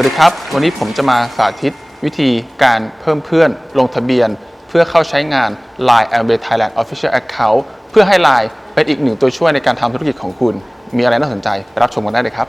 วัสดีครับ วันนี้ผมจะมาสาธิตวิธีการเพิ่มเพื่อนลงทะเบียน เพื่อเข้าใช้งาน Line a m w a y Thailand Official Account เพื่อให้ Line เป็นอีกหนึ่งตัวช่วยในการทำธุรกิจของคุณ มีอะไรน่าสนใจไปรับชมกันได้เลยครับ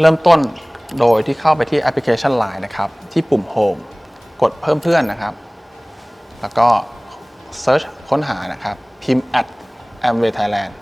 เริ่มต้นโดยที่เข้าไปที่แอปพลิเคชัน Line นะครับ ที่ปุ่ม Home กดเพิ่มเพื่อนนะครับ แล้วก็ Search ค้นหานะครับ พิมพ์ at Amway Thailand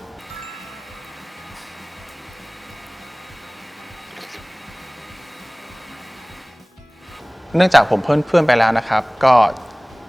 เนื่องจากผมเพิ่มเพื่อนไปแล้วนะครับ ก็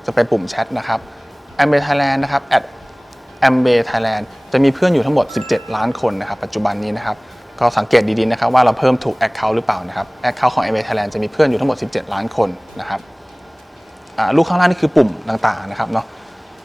จะเป็นปุ่มแชทนะครับ a m b a y Thailand นะครับ at a m b a y Thailand จะมีเพื่อนอยู่ทั้งหมด 17 ล้านคนนะครับ ปัจจุบันนี้นะครับ ก็สังเกตดีๆนะครับว่าเราเพิ่มถูก Account หรือเปล่านะครับ Account ของ a m b a y Thailand จะมีเพื่อนอยู่ทั้งหมด 17 ล้านคนนะครับอ่าลูกข้างล่างนี่คือปุ่มต่างๆนะครับเนาะ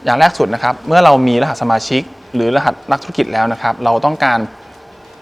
อย่างแรกสุดนะครับ เมื่อเรามีรหัสสมาชิก หรือรหัสนักธุรกิจแล้วนะครับ เราต้องการ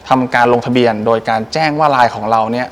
ทำการลงทะเบียนโดยการแจ้งว่าไลน์ของเราเนี่ย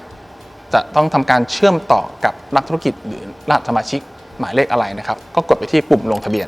จะต้องทำการเชื่อมต่อกับนักธุรกิจหรือรหัสสมาชิกหมายเลขอะไรนะครับ ก็กดไปที่ปุ่มลงทะเบียน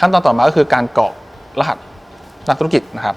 ขั้นตอนต่อมาก็คือการกรอกรหัสนักธุรกิจนะครับ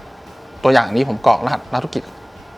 ตัวอย่างนี้ผมกรอกรหัสนักธุรกิจ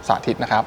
สาธิตนะครับ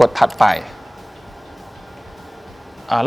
กดถัดไป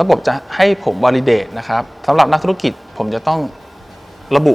ระบบจะให้ผม validate นะครับสำหรับนักธุรกิจผมจะต้องระบุ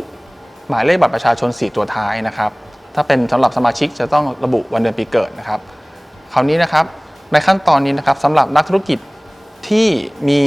หมายเลขบัตรประชาชน 4 ตัวท้ายนะครับ ถ้าเป็นสำหรับสมาชิกจะต้องระบุวันเดือนปีเกิดนะครับ คราวนี้นะครับในขั้นตอนนี้นะครับสำหรับนักธุรกิจที่มี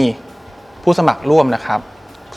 ผู้สมัครร่วมนะครับ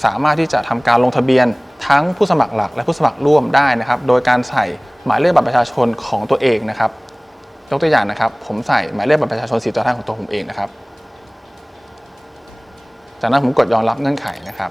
สามารถที่จะทำการลงทะเบียนทั้งผู้สมัครหลักและผู้สมัครร่วมได้นะครับ โดยการใส่หมายเลขบัตรประชาชนของตัวเองนะครับยกตัวอย่างนะครับ ผมใส่หมายเลขบัตรประชาชนสีตัวท้ายของตัวผมเองนะครับ จากนั้นผมกดยอมรับเงื่อนไขนะครับ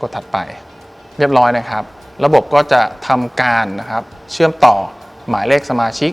กดถัดไปเรียบร้อยนะครับ ระบบก็จะทำการนะครับ เชื่อมต่อหมายเลขสมาชิก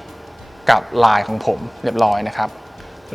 กับไลน์ของผมเรียบร้อยนะครับ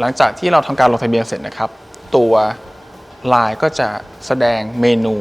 หลังจากที่เราทำการลงทะเบียนเสร็จนะครับ ตัวไลน์ก็จะแสดงเมนู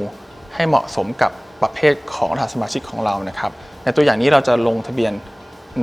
ให้เหมาะสมกับประเภทของรหัสสมาชิกของเรานะครับ ในตัวอย่างนี้เราจะลงทะเบียน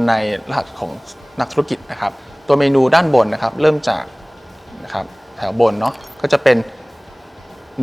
ในรหัสของนักธุรกิจนะครับ ตัวเมนูด้านบนนะครับ เริ่มจากนะครับแถวบนเนาะก็จะเป็น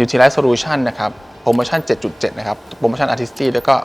Utilize Solution นะครับ โปรโมชั่น 7.7 นะครับ โปรโมชั่น Artisty แล้วก็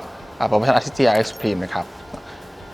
โปรโมชั่น Artisty Ice Cream นะครับ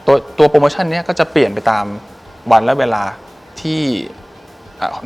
ตัวตัวโปรโมชั่นนี้ก็จะเปลี่ยนไปตามวันและเวลาที่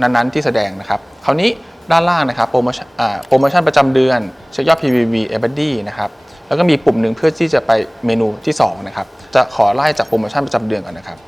นั้นๆที่แสดงนะครับ คราวนี้ด้านล่างนะครับโปรโมชั่นโปรโมชั่นประจำเดือนเช็คยอด PVV e b o d y นะครับ แล้วก็มีปุ่มหนึ่งเพื่อที่จะไปเมนูที่ 2 นะครับ จะขอไล่จากโปรโมชั่นประจำเดือนก่อนนะครับ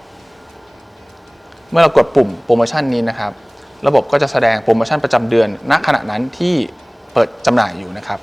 เมื่อเรากดปุ่มโปรโมชั่นนี้นะครับ ระบบก็จะแสดงโปรโมชั่นประจำเดือนณขณะนั้นที่เปิดจำหน่ายอยู่นะครับ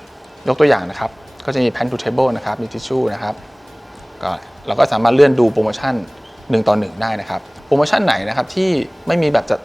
ยกตัวอย่างนะครับ ก็จะมี pen to table นะครับ มีทิชชู่นะครับก็เราก็สามารถเลื่อนดูโปรโมชั่น 1 ต่อ 1 ได้นะครับ โปรโมชั่นไหนนะครับที่ไม่มีแบบจะ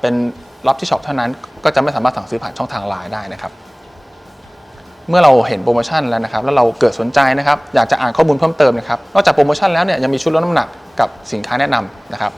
เป็นรับที่ช็อปเท่านั้น ก็จะไม่สามารถสั่งซื้อผ่านช่องทางไลน์ได้นะครับ เมื่อเราเห็นโปรโมชั่นแล้วนะครับ แล้วเราเกิดสนใจนะครับ อยากจะอ่านข้อมูลเพิ่มเติมนะครับ นอกจากโปรโมชั่นแล้วเนี่ยยังมีชุดลดน้ำหนักกับสินค้าแนะนำนะครับ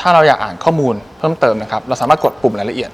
ถ้าเราอยากอ่านข้อมูลเพิ่มเติมนะครับ เราสามารถกดปุ่มรายละเอียด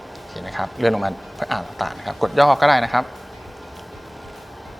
นะครับเลื่อนลงมาเพื่ออ่านต่างๆนะครับกดย่อก็ได้นะครับ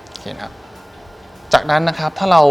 โอเคนะครับ จากนั้นนะครับถ้าเรา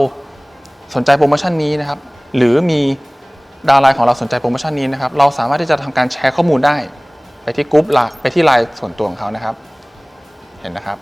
สนใจโปรโมชั่นนี้นะครับ หรือมีดาวไลน์ของเราสนใจโปรโมชั่นนี้นะครับ เราสามารถที่จะทำการแชร์ข้อมูลได้ ไปที่กรุ๊ปไลน์ไปที่ไลน์ส่วนตัวของเขานะครับ เห็นนะครับ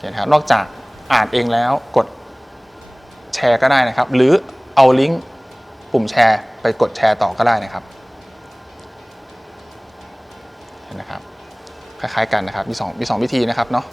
เห็นครับนอกจากอ่านเองแล้วกดแชร์ก็ได้นะครับ หรือเอาลิงก์ปุ่มแชร์ไปกดแชร์ต่อก็ได้นะครับ นะครับคล้ายๆกันนะครับมีสองมีสองวิธีนะครับเนาะ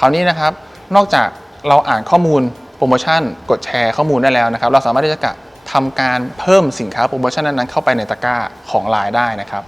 คราวนี้นะครับนอกจากเราอ่านข้อมูลโปรโมชั่น กดแชร์ข้อมูลได้แล้วนะครับ เราสามารถที่จะทำการเพิ่มสินค้าโปรโมชั่นนั้นๆเข้าไปในตะกร้าของไลน์ได้นะครับ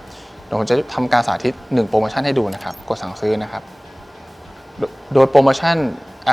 เดี๋ยวผมจะทำการสาธิต 1 โปรโมชั่นให้ดูนะครับ กดสั่งซื้อนะครับโดโดยโปรโมชั่น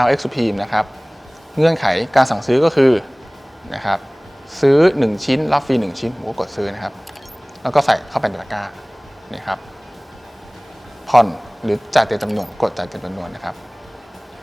LX Supreme นะครับ เงื่อนไขการสั่งซื้อก็คือนะครับซื้อ 1 ชิ้นรับฟรี1ชิ้นผมก็กดซื้อนะครับ แล้วก็ใส่เข้าไปในตะกร้านี่ครับ ผ่อนหรือจ่ายเต็มจำนวนกดจ่ายเต็มจำนวนนะครับ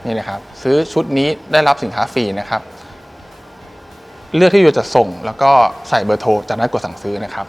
นี่นะครับ ซื้อชุดนี้ได้รับสินค้าฟรีนะครับ เลือกที่อยู่จะส่ง แล้วก็ใส่เบอร์โทรจากนั้นกดสั่งซื้อนะครับ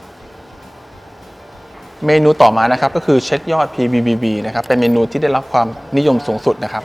เมนูต่อมานะครับก็คือเช็คยอด PBBB นะครับเป็นเมนูที่ได้รับความนิยมสูงสุดนะครับ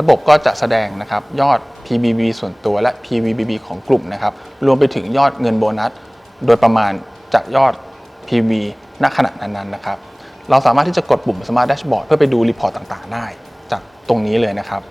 ระบบก็จะแสดงนะครับยอด PBB ส่วนตัวและ PBBB ของกลุ่มนะครับ รวมไปถึงยอดเงินโบนัส โดยประมาณจากยอด PB ณขณะนั้นๆนะครับ เราสามารถที่จะกดปุ่ม Smart Dashboard เพื่อไปดูรีพอร์ตต่างๆ ได้ จากตรงนี้เลยนะครับ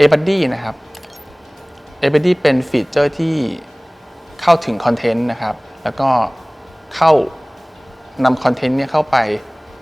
a b u d d y นะครับ a a b d เป็นฟีเจอร์ที่เข้าถึงคอนเทนต์นะครับ แล้วก็เข้านำคอนเทนต์เนี่ยเข้าไป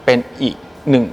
เป็นอีกหนึ่ง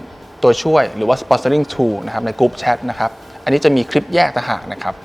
ตัวช่วยหรือว่า sponsoring tool นะครับในกลุ่มแชทนะครับ อันนี้จะมีคลิปแยกต่างหากนะครับ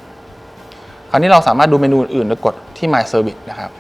คราวนี้เราสามารถดูเมนูอื่นๆโดยกดที่ My Service นะครับ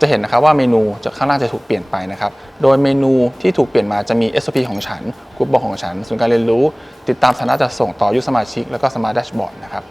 จะเห็นนะครับว่าเมนูจากข้างล่างจะถูกเปลี่ยนไปนะครับ โดยเมนูที่ถูกเปลี่ยนมาจะมี SOP ของฉันกรุ๊ปบอกของฉันศูนย์การเรียนรู้ ติดตามสถานะจัดส่งต่อยุสมาชิก แล้วก็ Smart Dashboard นะครับ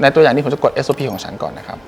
ในตัวอย่างนี้ผมจะกด SOP ของฉันก่อนนะครับ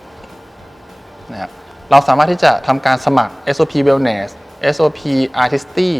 นะครับ เราสามารถที่จะทำการสมัคร SOP Wellness SOP Artisty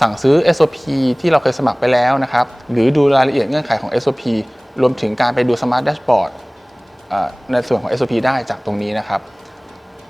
สั่งซื้อ SOP ที่เราเคยสมัครไปแล้วนะครับ หรือดูรายละเอียดเงื่อนไขของ SOP รวมถึงการไปดู Smart Dashboard เอ่อในส่วนของ SOP ได้จากตรงนี้นะครับ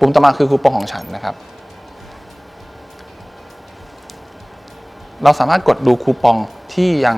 ปุ่มต่อมาคือคูปองของฉันนะครับ เราสามารถกดดูคูปองที่ยัง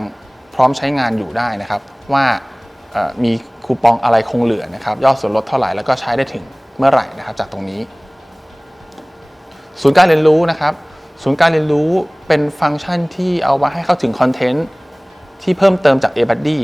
พร้อมใช้งานอยู่ได้นะครับ ว่ามีคูปองอะไรคงเหลือนะครับ ยอดส่วนลดเท่าไหร่แล้วก็ใช้ได้ถึงเมื่อไหร่นะครับ จากตรงนี้ ศูนย์การเรียนรู้นะครับ ศูนย์การเรียนรู้เป็นฟังก์ชันที่เอามาให้เข้าถึงคอนเทนต์ที่เพิ่มเติมจาก a b u d d y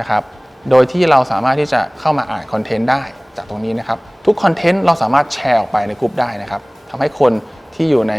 นะครับ โดยที่เราสามารถที่จะเข้ามาอ่านคอนเทนต์ได้ จากตรงนี้นะครับ ทุกคอนเทนต์เราสามารถแชร์ออกไปในกลุ่มได้นะครับทำให้คนที่อยู่ใน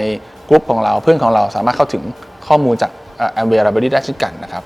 กลุ่มของเราเพื่อนของเราสามารถเข้าถึงข้อมูลจากแอมเบราบริได้เช่นกันนะครับ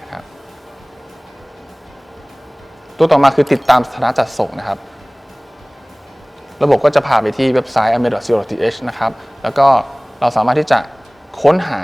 นะครับ ตัวต่อมาคือติดตามสถานะจัดส่งนะครับ ระบบก็จะพาไปที่เว็บไซต์ a m e d o th นะครับ แล้วก็เราสามารถที่จะค้นหา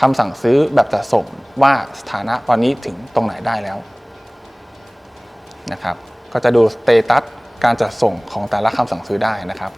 คำสั่งซื้อแบบจัดส่งว่าสถานะตอนนี้ถึงตรงไหนได้แล้ว นะครับ ก็จะดูสเตตัสการจัดส่งของแต่ละคำสั่งซื้อได้นะครับ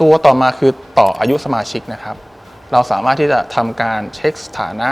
ตัวต่อมาคือต่ออายุสมาชิกนะครับ เราสามารถที่จะทำการเช็คสถานะ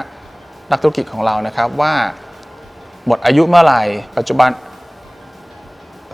นักธุรกิจของเรานะครับ ว่าหมดอายุเมื่อไหร่ ปัจจุบัน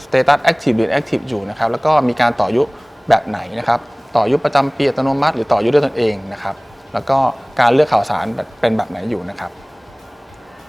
Status Active หรือ Active อยู่นะครับ แล้วก็มีการต่ออายุแบบไหนนะครับ ต่ออายุประจำปีอัตโนมัติ หรือต่ออายุด้วยตนเองนะครับ แล้วก็การเลือกข่าวสารเป็นแบบไหนอยู่นะครับ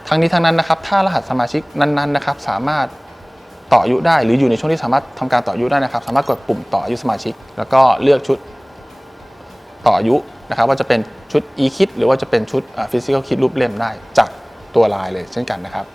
ทั้งนี้ทั้งนั้นนะครับ ถ้ารหัสสมาชิกนั้นๆนะครับ สามารถต่ออายุได้หรืออยู่ในช่วงที่สามารถทำการต่ออายุได้นะครับ สามารถกดปุ่มต่ออายุสมาชิก แล้วก็เลือกชุดต่ออายุนะครับ ว่าจะเป็นชุด e-kit หรือว่าจะเป็นชุด physical kit รูปเล่มได้จากตัวลายเลยเช่นกันนะครับ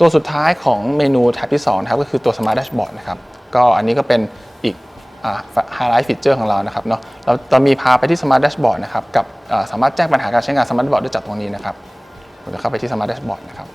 ตัวสุดท้ายของเมนูแท็บที่2นะครับก็คือตัว Smart Dashboard นะครับ ก็อันนี้ก็เป็นอีก ไฮไลท์ฟีเจอร์ของเรานะครับเนาะเราจะมีพาไปที่ Smart Dashboard นะครับกับสามารถแจ้งปัญหาการใช้งาน Smart Dashboard ได้จากตรงนี้นะครับผมจะเข้าไปที่ Smart Dashboard นะครับ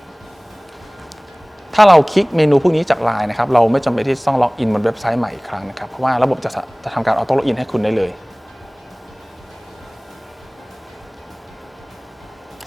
ถ้าเราคลิกเมนูพวกนี้จากไลน์นะครับเราไม่จำเป็นที่ต้องล็อกอินบนเว็บไซต์ใหม่อีกครั้งนะครับเพราะว่าระบบจะจะทำการออโต้ล็อกอินให้คุณได้เลย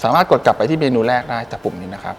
สามารถกดกลับไปที่เมนูแรกได้จากปุ่มนี้นะครับ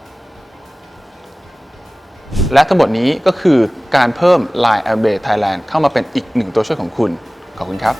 และทั้งหมดนี้ก็คือการเพิ่ม Line a b a Thailand เข้ามาเป็นอีกหนึ่งตัวช่วยของคุณ ขอบคุณครับ